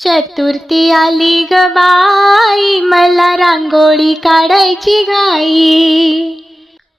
चतुर्थी आली ग बाई मला रांगोळी काढायची घाई.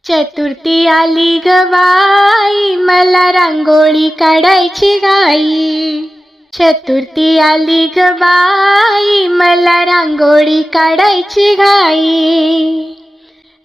चतुर्थी आली ग बाई मला रांगोळी काढायची घाई. चतुर्थी आली ग बाई मला रांगोळी काढायची घाई.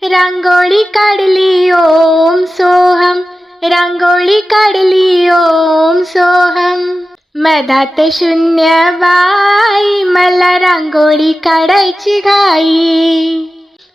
रांगोळी काढली ओम सोहम रांगोळी काढली ओम सोहम. मधात शून्य बाई मला रांगोळी काढायची घाई.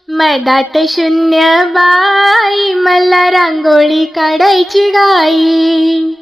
मधात शून्य बाई मला रांगोळी काढायची घाई.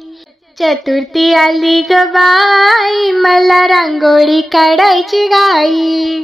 चतुर्थी आली ग बाई मला रांगोळी काढायची घाई.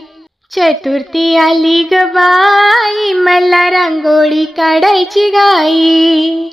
चतुर्थी आली ग बाई मला रांगोळी काढायची घाई.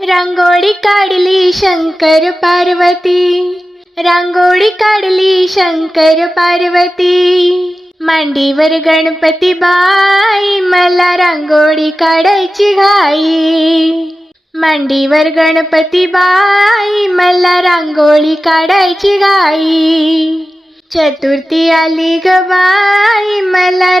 रांगोळी काढली शंकर पार्वती. रांगोळी काढली शंकर पार्वती. मांडीवर गणपती बाई मला रांगोळी काढायची घाई. मांडीवर गणपती बाई मला रांगोळी काढायची घाई. चतुर्थी आली ग बाई मला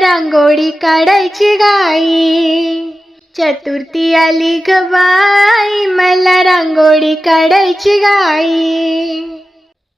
रांगोळी काढायची घाई. चतुर्थी आली ग बाई मला रांगोळी काढायची घाई.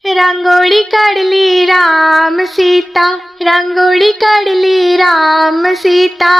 रांगोळी काढली राम सीता रांगोळी काढली राम सीता.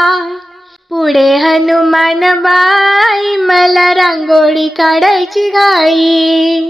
पुढे हनुमान बाई मला रांगोळी काढायची घाई.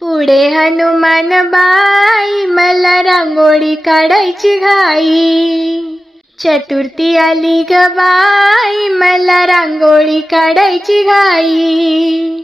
पुढे हनुमान बाई मला रांगोळी काढायची घाई. चतुर्थी आली ग बाई मला रांगोळी काढायची घाई.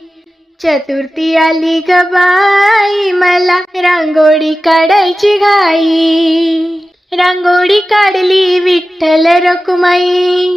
चतुर्थी आली ग बाई मला रांगोळी काढायची घाई रांगोळी काढली विठ्ठल रकुमाई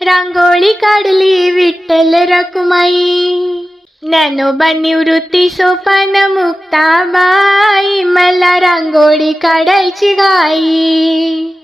रांगोळी काढली विठ्ठल रकुमाई ज्ञानोबा निवृत्ती सोपान मुक्ताबाई मला रांगोळी काढायची घाई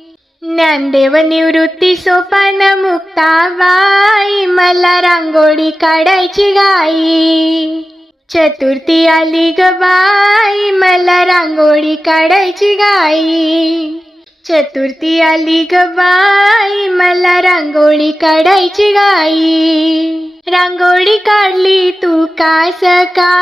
ज्ञानदेव निवृत्ती सोपान मुक्ताबाई मला रांगोळी काढायची गाई. चतुर्थी आली ग बाई मला रांगोळी काढायची गाई. चतुर्थी आली ग बाई मला रांगोळी काढायची गाई. रांगोळी काढली तू का सखा?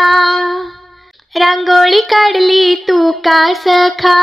रांगोळी काढली तू का सखा?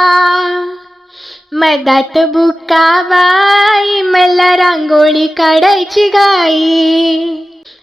मधात बुका बाई मला रांगोळी काढायची घाई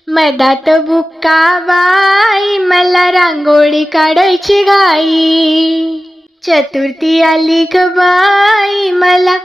मधात बुका बाई मला रांगोळी काढायची घाई चतुर्थी आली ग बाई मला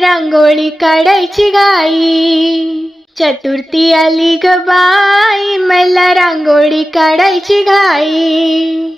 रांगोळी काढायची घाई चतुर्थी आली ग बाई मला रांगोळी काढायची घाई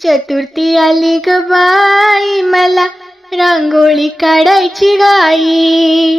चतुर्थी आली ग बाई मला रांगोळी काढायची गाई.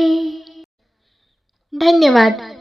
धन्यवाद.